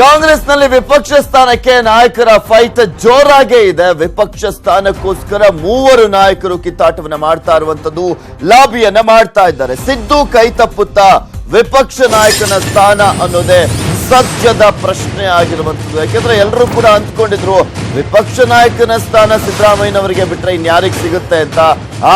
ಕಾಂಗ್ರೆಸ್ನಲ್ಲಿ ವಿಪಕ್ಷ ಸ್ಥಾನಕ್ಕೆ ನಾಯಕರ ಫೈಟ್ ಜೋರಾಗೇ ಇದೆ. ವಿಪಕ್ಷ ಸ್ಥಾನಕ್ಕೋಸ್ಕರ ಮೂವರು ನಾಯಕರು ಕಿತ್ತಾಟವನ್ನ ಮಾಡ್ತಾ ಇರುವಂತದ್ದು ಲಾಬಿಯನ್ನ ಮಾಡ್ತಾ ಇದ್ದಾರೆ. ಸಿದ್ದು ಕೈ ತಪ್ಪುತ್ತಾ ವಿಪಕ್ಷ ನಾಯಕನ ಸ್ಥಾನ ಅನ್ನೋದೇ ಸತ್ಯದ ಪ್ರಶ್ನೆ ಆಗಿರುವಂತದ್ದು ಯಾಕೆಂದ್ರೆ ಎಲ್ಲರೂ ಕೂಡ ಅಂದ್ಕೊಂಡಿದ್ರು ವಿಪಕ್ಷ ನಾಯಕನ ಸ್ಥಾನ ಸಿದ್ದರಾಮಯ್ಯನವರಿಗೆ ಬಿಟ್ರೆ ಇನ್ಯಾರಿಗೆ ಸಿಗುತ್ತೆ ಅಂತ.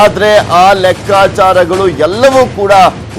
ಆದ್ರೆ ಆ ಲೆಕ್ಕಾಚಾರಗಳು ಎಲ್ಲವೂ ಕೂಡ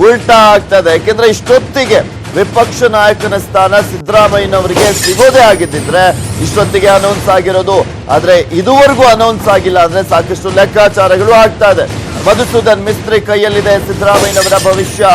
ಉಲ್ಟಾ ಆಗ್ತದೆ ಯಾಕೆಂದ್ರೆ ಇಷ್ಟೊತ್ತಿಗೆ ವಿಪಕ್ಷ ನಾಯಕನ ಸ್ಥಾನ ಸಿದ್ದರಾಮಯ್ಯನವರಿಗೆ ಸಿಗೋದೇ ಆಗಿದ್ದಿದ್ರೆ ಇಷ್ಟೊತ್ತಿಗೆ ಅನೌನ್ಸ್ ಆಗಿರೋದು. ಆದ್ರೆ ಇದುವರೆಗೂ ಅನೌನ್ಸ್ ಆಗಿಲ್ಲ ಅಂದ್ರೆ ಸಾಕಷ್ಟು ಲೆಕ್ಕಾಚಾರಗಳು ಆಗ್ತಾ ಇದೆ. ಮಧುಸೂದನ್ ಮಿಸ್ತ್ರಿ ಕೈಯಲ್ಲಿದೆ ಸಿದ್ದರಾಮಯ್ಯನವರ ಭವಿಷ್ಯ.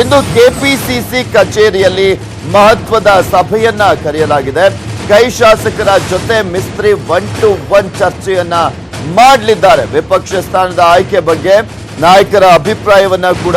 ಇಂದು ಕೆಪಿಸಿಸಿ ಕಚೇರಿಯಲ್ಲಿ ಮಹತ್ವದ ಸಭೆಯನ್ನ ಕರೆಯಲಾಗಿದೆ. ಕೈ ಶಾಸಕರ ಜೊತೆ ಮಿಸ್ತ್ರಿ ಒನ್ ಟು ಒನ್ ಚರ್ಚೆಯನ್ನ ಮಾಡಲಿದ್ದಾರೆ. ವಿಪಕ್ಷ ಸ್ಥಾನದ ಆಯ್ಕೆ ಬಗ್ಗೆ ನಾಯಕರ ಅಭಿಪ್ರಾಯವನ್ನ ಕೂಡ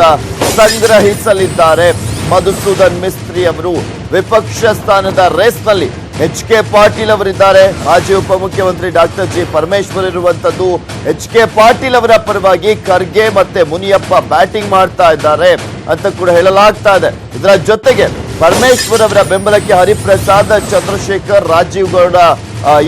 ಸಂಗ್ರಹಿಸಲಿದ್ದಾರೆ. ಮಧುಸೂದನ್ ಮಿಸ್ತ್ರಿ ಅವರು ವಿಪಕ್ಷ ಸ್ಥಾನದ ರೇಸ್ನಲ್ಲಿ ಎಚ್ ಕೆ ಪಾಟೀಲ್ ಅವರಿದ್ದಾರೆ. ಮಾಜಿ ಉಪಮುಖ್ಯಮಂತ್ರಿ ಡಾಕ್ಟರ್ ಜಿ ಪರಮೇಶ್ವರ್ ಇರುವಂತದ್ದು ಎಚ್ ಕೆ ಪಾಟೀಲ್ ಅವರ ಪರವಾಗಿ ಖರ್ಗೆ ಮತ್ತೆ ಮುನಿಯಪ್ಪ ಬ್ಯಾಟಿಂಗ್ ಮಾಡ್ತಾ ಇದ್ದಾರೆ ಅಂತ ಕೂಡ ಹೇಳಲಾಗ್ತಾ ಇದೆ. ಇದರ ಜೊತೆಗೆ ಪರಮೇಶ್ವರ್ ಅವರ ಬೆಂಬಲಕ್ಕೆ ಹರಿಪ್ರಸಾದ್, ಚಂದ್ರಶೇಖರ್, ರಾಜೀವ್ ಗೌಡ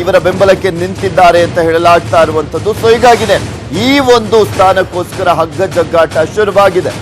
ಇವರ ಬೆಂಬಲಕ್ಕೆ ನಿಂತಿದ್ದಾರೆ ಅಂತ ಹೇಳಲಾಗ್ತಾ ಇರುವಂತದ್ದು. ಸೊ ಹೀಗಾಗಿದೆ. ಈ ಒಂದು ಸ್ಥಾನಕ್ಕೋಸ್ಕರ ಹಗ್ಗ ಜಗ್ಗಾಟ ಶುರುವಾಗಿದೆ.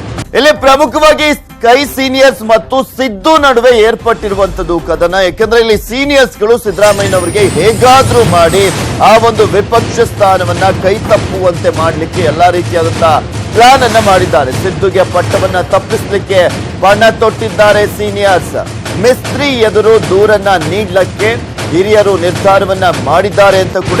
ಇಲ್ಲಿ ಪ್ರಮುಖವಾಗಿ ಕೈ ಸೀನಿಯರ್ಸ್ ಮತ್ತು ಸಿದ್ದು ನಡುವೆ ಏರ್ಪಟ್ಟಿರುವಂತದ್ದು ಕದನ. ಯಾಕಂದ್ರೆ ಇಲ್ಲಿ ಸೀನಿಯರ್ಸ್ಗಳು ಸಿದ್ದರಾಮಯ್ಯನವರಿಗೆ ಹೇಗಾದ್ರೂ ಮಾಡಿ ಆ ಒಂದು ವಿಪಕ್ಷ ಸ್ಥಾನವನ್ನ ಕೈ ತಪ್ಪುವಂತೆ ಮಾಡಲಿಕ್ಕೆ ಎಲ್ಲಾ ರೀತಿಯಾದಂತಹ ಪ್ಲಾನ್ ಅನ್ನ ಮಾಡಿದ್ದಾರೆ. ಸಿದ್ದುಗೆ ಪಟ್ಟವನ್ನ ತಪ್ಪಿಸಲಿಕ್ಕೆ ಬಣ್ಣ ತೊಟ್ಟಿದ್ದಾರೆ ಸೀನಿಯರ್ಸ್. ಮಿಸ್ತ್ರಿ ಎದುರು ದೂರನ್ನ ನೀಡ್ಲಕ್ಕೆ ಹಿರಿಯರು ನಿರ್ಧಾರವನ್ನ ಮಾಡಿದ್ದಾರೆ ಅಂತ ಕೂಡ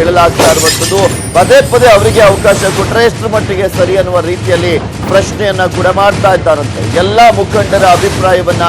ಹೇಳಲಾಗ್ತಾ ಇರುವಂಥದ್ದು. ಪದೇ ಪದೇ ಅವರಿಗೆ ಅವಕಾಶ ಕೊಟ್ಟರೆ ಎಷ್ಟು ಮಟ್ಟಿಗೆ ಸರಿ ಅನ್ನುವ ರೀತಿಯಲ್ಲಿ ಪ್ರಶ್ನೆಯನ್ನ ಕೂಡ ಮಾಡ್ತಾ ಇದ್ದಾರಂತೆ. ಎಲ್ಲ ಮುಖಂಡರ ಅಭಿಪ್ರಾಯವನ್ನ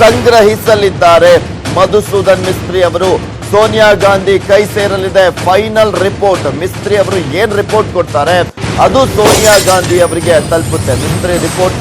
ಸಂಗ್ರಹಿಸಲಿದ್ದಾರೆ. ಮಧುಸೂದನ್ ಮಿಸ್ತ್ರಿ ಅವರು, ಸೋನಿಯಾ ಗಾಂಧಿ ಕೈ ಸೇರಲಿದೆ. Final report. ಮಿಸ್ತ್ರಿ ಅವರು ಏನ್ ರಿಪೋರ್ಟ್ ಕೊಡ್ತಾರೆ? ಅದು ಸೋನಿಯಾ ಗಾಂಧಿ ಅವರಿಗೆ ತಲುಪುತ್ತೆ. ಮಿಸ್ತ್ರಿ ರಿಪೋರ್ಟ್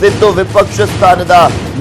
ಸಿದ್ದು ವಿಪಕ್ಷ ಸ್ಥಾನದ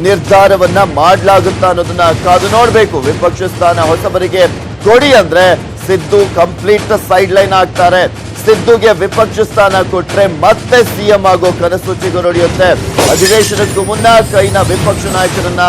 ನಿರ್ಧಾರವನ್ನ ಮಾಡಲಾಗುತ್ತಾ ಅನ್ನೋದನ್ನ ಕಾದು ನೋಡಬೇಕು. ವಿಪಕ್ಷ ಸ್ಥಾನ ಹೊಸಬರಿಗೆ ಕೊಡಿ ಅಂದ್ರೆ ಸಿದ್ದು ಕಂಪ್ಲೀಟ್ ಸೈಡ್ ಲೈನ್ ಆಗ್ತಾರೆ. ಸಿದ್ದುಗೆ ವಿಪಕ್ಷ ಸ್ಥಾನ ಕೊಟ್ರೆ ಮತ್ತೆ ಸಿಎಂ ಆಗೋ ಕನಸು ಚಿಗುರೊಡೆಯುತ್ತೆ ಅಧಿವೇಶನಕ್ಕೂ ಮುನ್ನ ಕೈನ ವಿಪಕ್ಷ ನಾಯಕರನ್ನ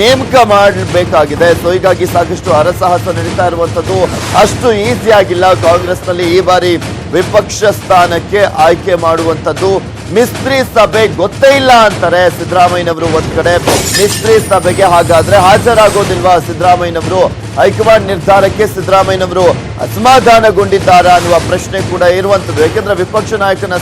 ನೇಮಕ ಮಾಡಬೇಕಾಗಿದೆ. ಸೊ ಹೀಗಾಗಿ ಸಾಕಷ್ಟು ಅರಸಾಹಸ ನಡೀತಾ ಇರುವಂತದ್ದು ಅಷ್ಟು ಈಸಿ ಆಗಿಲ್ಲ. ಕಾಂಗ್ರೆಸ್ನಲ್ಲಿ ಈ ಬಾರಿ ವಿಪಕ್ಷ ಸ್ಥಾನಕ್ಕೆ ಆಯ್ಕೆ ಮಾಡುವಂತದ್ದು ಮಿಸ್ತ್ರಿ ಸಭೆ ಗೊತ್ತೇ ಇಲ್ಲ ಅಂತಾರೆ ಸಿದ್ದರಾಮಯ್ಯನವರು ಒಂದ್ ಕಡೆ. ಮಿಸ್ತ್ರಿ ಸಭೆಗೆ ಹಾಗಾದ್ರೆ ಹಾಜರಾಗೋದಿಲ್ವಾ ಸಿದ್ದರಾಮಯ್ಯನವರು? ಹೈಕಮಾಂಡ್ ನಿರ್ಧಾರಕ್ಕೆ ಸಿದ್ದರಾಮಯ್ಯನವರು ಅಸಮಾಧಾನಗೊಂಡಿದ್ದಾರಾ ಅನ್ನುವ ಪ್ರಶ್ನೆ ಕೂಡ ಇರುವಂತದ್ದು ಯಾಕೆಂದ್ರೆ ವಿಪಕ್ಷ ನಾಯಕನ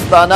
ಸ್ಥಾನ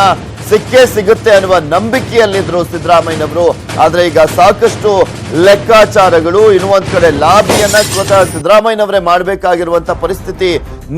ಸಿಕ್ಕೇ ಸಿಗುತ್ತೆ ಅನ್ನುವ ನಂಬಿಕೆಯಲ್ಲಿದ್ರು ಸಿದ್ದರಾಮಯ್ಯನವರು. ಆದ್ರೆ ಈಗ ಸಾಕಷ್ಟು ಲೆಕ್ಕಾಚಾರಗಳು ಇನ್ನೊಂದ್ ಕಡೆ ಲಾಬಿಯನ್ನ ಸ್ವತಃ ಸಿದ್ದರಾಮಯ್ಯನವರೇ ಮಾಡಬೇಕಾಗಿರುವಂತ ಪರಿಸ್ಥಿತಿ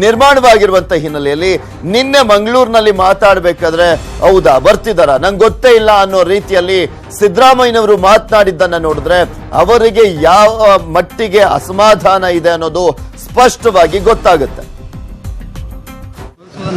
ನಿರ್ಮಾಣವಾಗಿರುವಂತ ಹಿನ್ನೆಲೆಯಲ್ಲಿ ನಿನ್ನೆ ಮಂಗಳೂರಿನಲ್ಲಿ ಮಾತಾಡಬೇಕಾದ್ರೆ, ಹೌದಾ, ಬರ್ತಿದಾರ? ನಂಗೆ ಗೊತ್ತೇ ಇಲ್ಲ ಅನ್ನೋ ರೀತಿಯಲ್ಲಿ ಸಿದ್ದರಾಮಯ್ಯನವರು ಮಾತನಾಡಿದ್ದನ್ನ ನೋಡಿದ್ರೆ ಅವರಿಗೆ ಯಾವ ಮಟ್ಟಿಗೆ ಅಸಮಾಧಾನ ಇದೆ ಅನ್ನೋದು ಸ್ಪಷ್ಟವಾಗಿ ಗೊತ್ತಾಗುತ್ತೆ.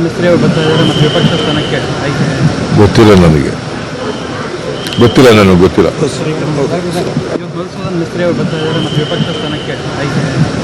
ಮಿಸ್ತ್ರಿ ಬರ್ತಾ ಇದ್ದಾರೆ ಮತ್ತು ವಿಪಕ್ಷ ಸ್ಥಾನಕ್ಕೆ ಆಯ್ಕೆ. ಗೊತ್ತಿಲ್ಲ ನನಗೆ. ಗೊತ್ತಿಲ್ಲ ನನಗೆ ಗೊತ್ತಿಲ್ಲ.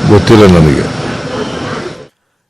ಗೊತ್ತಿಲ್ಲ ನನಗೆ.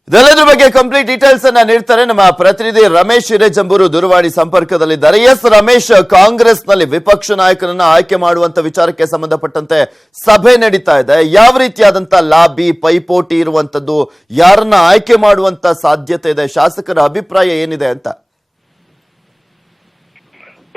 ಇದೆಲ್ಲದರ ಬಗ್ಗೆ ಕಂಪ್ಲೀಟ್ ಡೀಟೇಲ್ಸ್ ಅನ್ನ ನೀಡ್ತಾರೆ ನಮ್ಮ ಪ್ರತಿನಿಧಿ ರಮೇಶ್ ಹಿರೇಜಂಬೂರು ದೂರವಾಣಿ ಸಂಪರ್ಕದಲ್ಲಿದ್ದಾರೆ. ಎಸ್ ರಮೇಶ್ ಕಾಂಗ್ರೆಸ್ನಲ್ಲಿ ವಿಪಕ್ಷ ನಾಯಕರನ್ನ ಆಯ್ಕೆ ಮಾಡುವಂತ ವಿಚಾರಕ್ಕೆ ಸಂಬಂಧಪಟ್ಟಂತೆ ಸಭೆ ನಡೀತಾ ಇದೆ. ಯಾವ ರೀತಿಯಾದಂತ ಲಾಬಿ, ಪೈಪೋಟಿ ಇರುವಂತದ್ದು, ಯಾರನ್ನ ಆಯ್ಕೆ ಮಾಡುವಂತ ಸಾಧ್ಯತೆ ಇದೆ? ಶಾಸಕರ ಅಭಿಪ್ರಾಯ ಏನಿದೆ ಅಂತ.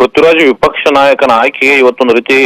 ಪೃಥ್ವಿರಾಜ್ ವಿಪಕ್ಷ ನಾಯಕನ ಆಯ್ಕೆಗೆ ಇವತ್ತೊಂದು ರೀತಿ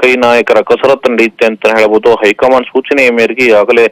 ಕೈ ನಾಯಕರ ಕಸರತ್ತು ನಡೆಯುತ್ತೆ ಅಂತ ಹೇಳಬಹುದು ಹೈಕಮಾಂಡ್ ಸೂಚನೆಯ ಮೇರೆಗೆ ಈಗಾಗಲೇ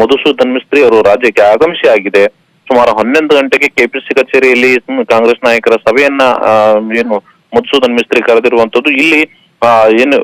ಮಧುಸೂದನ್ ಮಿಸ್ತ್ರಿ ಅವರು ರಾಜ್ಯಕ್ಕೆ ಆಗಮಿಸಿ ಆಗಿದೆ. ಸುಮಾರು ಹನ್ನೊಂದು ಗಂಟೆಗೆ ಕೆಪಿಸಿ ಕಚೇರಿಯಲ್ಲಿ ಕಾಂಗ್ರೆಸ್ ನಾಯಕರ ಸಭೆಯನ್ನ ಏನು ಮಧುಸೂದನ್ ಮಿಸ್ತ್ರಿ ಕರೆದಿರುವಂತದ್ದು. ಇಲ್ಲಿ ಏನು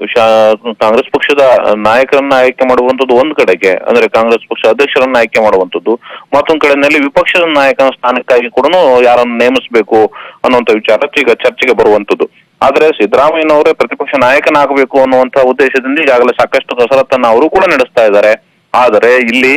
ಕಾಂಗ್ರೆಸ್ ಪಕ್ಷದ ನಾಯಕರನ್ನ ಆಯ್ಕೆ ಮಾಡುವಂತದ್ದು ಒಂದ್ ಕಡೆಗೆ, ಅಂದ್ರೆ ಕಾಂಗ್ರೆಸ್ ಪಕ್ಷ ಅಧ್ಯಕ್ಷರನ್ನ ಆಯ್ಕೆ ಮಾಡುವಂತದ್ದು ಮತ್ತೊಂದ್ ಕಡೆನಲ್ಲಿ ವಿಪಕ್ಷದ ನಾಯಕನ ಸ್ಥಾನಕ್ಕಾಗಿ ಕೂಡ ಯಾರನ್ನು ನೇಮಿಸಬೇಕು ಅನ್ನುವಂತ ವಿಚಾರ ಈಗ ಚರ್ಚೆಗೆ ಬರುವಂತದ್ದು ಆದ್ರೆ ಸಿದ್ದರಾಮಯ್ಯನವರೇ ಪ್ರತಿಪಕ್ಷ ನಾಯಕನಾಗಬೇಕು ಅನ್ನುವಂತ ಉದ್ದೇಶದಿಂದ ಈಗಾಗಲೇ ಸಾಕಷ್ಟು ಕಸರತ್ತನ್ನ ಅವರು ಕೂಡ ನಡೆಸ್ತಾ ಇದ್ದಾರೆ. ಆದರೆ ಇಲ್ಲಿ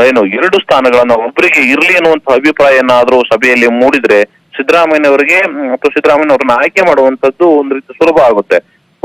ಏನು, ಎರಡು ಸ್ಥಾನಗಳನ್ನ ಒಬ್ಬರಿಗೆ ಇರ್ಲಿ ಅನ್ನುವಂತ ಅಭಿಪ್ರಾಯ ಏನಾದ್ರೂ ಸಭೆಯಲ್ಲಿ ಮೂಡಿದ್ರೆ ಸಿದ್ದರಾಮಯ್ಯನವರಿಗೆ ಮತ್ತು ಸಿದ್ದರಾಮಯ್ಯನವರನ್ನ ಆಯ್ಕೆ ಮಾಡುವಂತದ್ದು ಒಂದು ರೀತಿ ಸುಲಭ ಆಗುತ್ತೆ.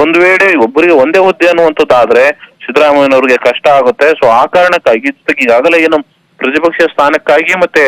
ಒಂದು ವೇಳೆ ಒಬ್ಬರಿಗೆ ಒಂದೇ ಹುದ್ದೆ ಅನ್ನುವಂಥದ್ದಾದ್ರೆ ಸಿದ್ದರಾಮಯ್ಯನವರಿಗೆ ಕಷ್ಟ ಆಗುತ್ತೆ. ಸೊ ಆ ಕಾರಣಕ್ಕಾಗಿ, ಜೊತೆಗೆ ಈಗಾಗಲೇ ಏನು ಪ್ರತಿಪಕ್ಷ ಸ್ಥಾನಕ್ಕಾಗಿ ಮತ್ತೆ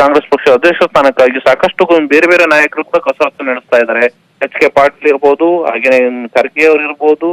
ಕಾಂಗ್ರೆಸ್ ಪಕ್ಷ ಅಧ್ಯಕ್ಷ ಸ್ಥಾನಕ್ಕಾಗಿ ಸಾಕಷ್ಟು ಬೇರೆ ಬೇರೆ ನಾಯಕರು ಕೂಡ ಕಸರತ್ತು ನಡೆಸ್ತಾ ಇದ್ದಾರೆ. ಎಚ್ ಕೆ ಪಾಟೀಲ್ ಇರ್ಬೋದು, ಹಾಗೇನೆ ಖರ್ಗೆ ಅವರು ಇರ್ಬೋದು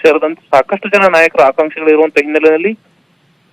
ಸೇರಿದಂತೆ ಸಾಕಷ್ಟು ಜನ ನಾಯಕರ ಆಕಾಂಕ್ಷೆಗಳು ಇರುವಂತ ಹಿನ್ನೆಲೆಯಲ್ಲಿ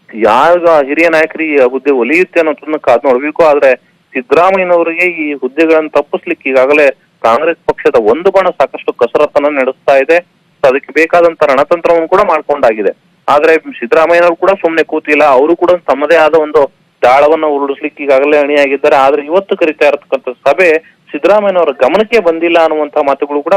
ಯಾವ ಹಿರಿಯ ನಾಯಕರಿಗೆ ಹುದ್ದೆ ಒಲಿಯುತ್ತೆ ಅನ್ನೋದನ್ನ ಕಾದ್ ನೋಡ್ಬೇಕು. ಆದ್ರೆ ಸಿದ್ದರಾಮಯ್ಯನವರಿಗೆ ಈ ಹುದ್ದೆಗಳನ್ನು ತಪ್ಪಿಸ್ಲಿಕ್ಕೆ ಈಗಾಗಲೇ ಕಾಂಗ್ರೆಸ್ ಪಕ್ಷದ ಒಂದು ಬಣ ಸಾಕಷ್ಟು ಕಸರತ್ತನ್ನ ನಡೆಸ್ತಾ ಇದೆ. ಅದಕ್ಕೆ ಬೇಕಾದಂತ ರಣತಂತ್ರವನ್ನು ಕೂಡ ಮಾಡ್ಕೊಂಡಾಗಿದೆ. ಆದ್ರೆ ಸಿದ್ದರಾಮಯ್ಯನವರು ಕೂಡ ಸುಮ್ಮನೆ ಕೂತಿಲ್ಲ. ಅವರು ಕೂಡ ತಮ್ಮದೇ ಆದ ಒಂದು ದಾಳವನ್ನ ಉರುಳಿಸ್ಲಿಕ್ಕೆ ಈಗಾಗಲೇ ಅಣಿಯಾಗಿದ್ದಾರೆ. ಆದ್ರೆ ಇವತ್ತು ಕರಿತಾ ಇರತಕ್ಕಂಥ ಸಭೆ ಸಿದ್ದರಾಮಯ್ಯನವರ ಗಮನಕ್ಕೆ ಬಂದಿಲ್ಲ ಅನ್ನುವಂತಹ ಮಾತುಗಳು ಕೂಡ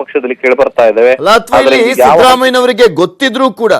ಪಕ್ಷದಲ್ಲಿ ಕೇಳಿ ಬರ್ತಾ ಇದಾವೆ ಅಲ್ಲ ಅಥವಾ ಆದ್ರೆ ಇಲ್ಲಿ ಇದು ಸಿದ್ದರಾಮಯ್ಯನವರಿಗೆ ಗೊತ್ತಿದ್ರೂ ಕೂಡ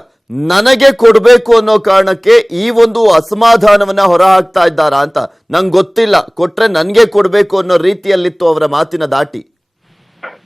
ನನಗೆ ಕೊಡಬೇಕು ಅನ್ನೋ ಕಾರಣಕ್ಕೆ ಈ ಒಂದು ಅಸಮಾಧಾನವನ್ನ ಹೊರಹಾಕ್ತಾ ಇದ್ದಾರಾ ಅಂತ ನಂಗೆ ಗೊತ್ತಿಲ್ಲ. ಕೊಟ್ರೆ ನನ್ಗೆ ಕೊಡ್ಬೇಕು ಅನ್ನೋ ರೀತಿಯಲ್ಲಿತ್ತು ಅವರ ಮಾತಿನ ದಾಟಿ.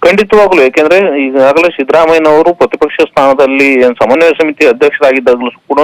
ಖಂಡಿತವಾಗ್ಲು, ಯಾಕೆಂದ್ರೆ ಈಗಾಗಲೇ ಸಿದ್ದರಾಮಯ್ಯನವರು ಪ್ರತಿಪಕ್ಷ ಸ್ಥಾನದಲ್ಲಿ ಸಮನ್ವಯ ಸಮಿತಿ ಅಧ್ಯಕ್ಷರಾಗಿದ್ದಾಗಲೂ ಕೂಡ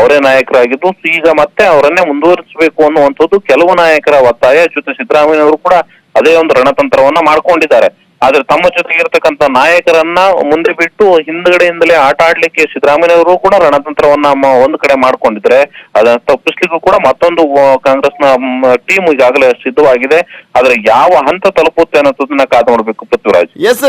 ಅವರೇ ನಾಯಕರಾಗಿದ್ದು, ಈಗ ಮತ್ತೆ ಅವರನ್ನೇ ಮುಂದುವರಿಸಬೇಕು ಅನ್ನುವಂಥದ್ದು ಕೆಲವು ನಾಯಕರ ಒತ್ತಾಯ ಜೊತೆ ಸಿದ್ದರಾಮಯ್ಯನವರು ಕೂಡ ಅದೇ ಒಂದು ರಣತಂತ್ರವನ್ನ ಮಾಡ್ಕೊಂಡಿದ್ದಾರೆ. ಆದ್ರೆ ತಮ್ಮ ಜೊತೆಗೆ ಇರತಕ್ಕಂತ ನಾಯಕರನ್ನ ಮುಂದೆ ಬಿಟ್ಟು ಹಿಂದ್ಗಡೆಯಿಂದಲೇ ಆಟ ಆಡ್ಲಿಕ್ಕೆ ಸಿದ್ದರಾಮಯ್ಯನವರು ಕೂಡ ರಣತಂತ್ರವನ್ನ ಒಂದು ಕಡೆ ಮಾಡ್ಕೊಂಡಿದ್ರೆ ಅದನ್ನ ತಪ್ಪಿಸ್ಲಿಕ್ಕೂ ಕೂಡ ಮತ್ತೊಂದು ಕಾಂಗ್ರೆಸ್ ಕಾಂಗ್ರೆಸ್ನ ಟೀಮ್ ಈಗಾಗಲೇ ಸಿದ್ಧವಾಗಿದೆ. ಆದ್ರೆ ಯಾವ ಹಂತ ತಲುಪುತ್ತೆ ಅನ್ನೋದನ್ನ ಕಾದು ನೋಡ್ಬೇಕು ಪೃಥ್ವಿರಾಜ್. ಎಸ್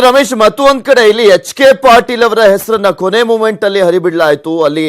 ರಮೇಶ್, ಮತ್ತೊಂದ್ ಕಡೆ ಇಲ್ಲಿ ಎಚ್ ಕೆ ಪಾಟೀಲ್ ಅವರ ಹೆಸರನ್ನ ಕೊನೆ ಮೂಮೆಂಟ್ ಅಲ್ಲಿ ಹರಿಬಿಡ್ಲಾಯ್ತು. ಅಲ್ಲಿ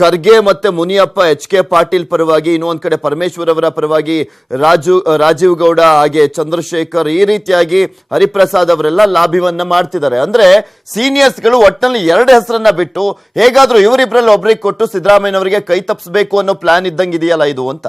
ಖರ್ಗೆ ಮತ್ತೆ ಮುನಿಯಪ್ಪ ಎಚ್ ಕೆ ಪಾಟೀಲ್ ಪರವಾಗಿ, ಇನ್ನೊಂದ್ ಕಡೆ ಪರಮೇಶ್ವರ್ ಅವರ ಪರವಾಗಿ ರಾಜು, ರಾಜೀವ್ ಗೌಡ ಹಾಗೆ ಚಂದ್ರಶೇಖರ್ ಈ ರೀತಿಯಾಗಿ ಹರಿಪ್ರಸಾದ್ ಅವರೆಲ್ಲ ಲಾಭಿವನ್ನ ಮಾಡ್ತಿದ್ದಾರೆ. ಅಂದ್ರೆ ಸೀನಿಯರ್ಸ್ಗಳು ಒಟ್ಟಿನಲ್ಲಿ ಎರಡು ಹೆಸರನ್ನ ಬಿಟ್ಟು ಹೇಗಾದ್ರೂ ಇವರಿಬ್ರಲ್ಲಿ ಒಬ್ರಿಗೆ ಕೊಟ್ಟು ಸಿದ್ದರಾಮಯ್ಯನವರಿಗೆ ಕೈ ತಪ್ಪಿಸಬೇಕು ಅನ್ನೋ ಪ್ಲಾನ್ ಇದ್ದಂಗೆ ಇದೆಯಲ್ಲ ಇದು ಅಂತ?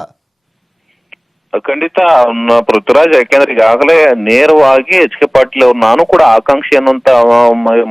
ಖಂಡಿತ ಪೃಥ್ವಿರಾಜ್, ಯಾಕೆಂದ್ರೆ ಈಗಾಗಲೇ ನೇರವಾಗಿ ಎಚ್ ಕೆ ಪಾಟೀಲ್ ಅವ್ರು ನಾನು ಕೂಡ ಆಕಾಂಕ್ಷಿ ಅನ್ನುವಂತ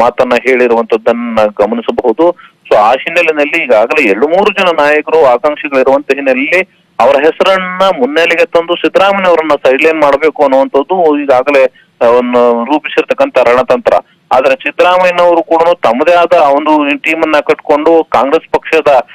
ಮಾತನ್ನ ಹೇಳಿರುವಂತದ್ದನ್ನ ಗಮನಿಸಬಹುದು. ಸೊ ಆ ಹಿನ್ನೆಲೆಯಲ್ಲಿ ಈಗಾಗಲೇ ಎರಡು ಮೂರು ಜನ ನಾಯಕರು ಆಕಾಂಕ್ಷಿಗಳಿರುವಂತ ಹಿನ್ನೆಲೆಯಲ್ಲಿ ಅವರ ಹೆಸರನ್ನ ಮುನ್ನೆಲೆಗೆ ತಂದು ಸಿದ್ದರಾಮಯ್ಯ ಅವರನ್ನ ಸೈಡ್ಲೈನ್ ಮಾಡಬೇಕು ಅನ್ನುವಂಥದ್ದು ಈಗಾಗಲೇ ಒಂದು ರೂಪಿಸಿರ್ತಕ್ಕಂತ ರಣತಂತ್ರ. ಆದ್ರೆ ಸಿದ್ದರಾಮಯ್ಯನವರು ಕೂಡ ತಮ್ಮದೇ ಆದ ಒಂದು ಟೀಮ್ ಅನ್ನ ಕಟ್ಕೊಂಡು ಕಾಂಗ್ರೆಸ್ ಪಕ್ಷದ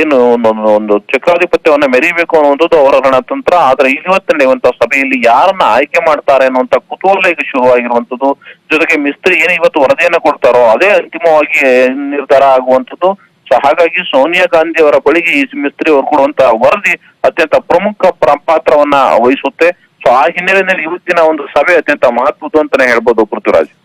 ಏನು ಒಂದು- ಚಕ್ರಾಧಿಪತ್ಯವನ್ನ ಮೆರಿಬೇಕು ಅನ್ನುವಂಥದ್ದು ಅವರ ರಣತಂತ್ರ. ಆದ್ರೆ ಇವತ್ತು ನಡೆಯುವಂತ ಸಭೆಯಲ್ಲಿ ಯಾರನ್ನ ಆಯ್ಕೆ ಮಾಡ್ತಾರೆ ಅನ್ನುವಂತ ಕುತೂಹಲ ಈಗ ಶುರುವಾಗಿರುವಂತದ್ದು ಜೊತೆಗೆ ಮಿಸ್ತ್ರಿ ಏನು ಇವತ್ತು ವರದಿಯನ್ನ ಕೊಡ್ತಾರೋ ಅದೇ ಅಂತಿಮವಾಗಿ ನಿರ್ಧಾರ ಆಗುವಂತದ್ದು ಸೊ, ಹಾಗಾಗಿ ಸೋನಿಯಾ ಗಾಂಧಿ ಅವರ ಬಳಿಗೆ ಈ ಮಿಸ್ತ್ರಿ ಅವರು ಕೊಡುವಂತ ವರದಿ ಅತ್ಯಂತ ಪ್ರಮುಖ ಪ್ರ- ಪಾತ್ರವನ್ನ ವಹಿಸುತ್ತೆ. ಸೊ ಆ ಹಿನ್ನೆಲೆಯಲ್ಲಿ ಇವತ್ತಿನ ಒಂದು ಸಭೆ ಅತ್ಯಂತ ಮಹತ್ವದ್ದು ಅಂತಾನೆ ಹೇಳ್ಬೋದು Prithviraj.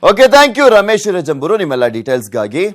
Okay thank you Ramesh Rajamburu. ನಿಮ್ಮೆಲ್ಲ ಡೀಟೇಲ್ಸ್ಗಾಗಿ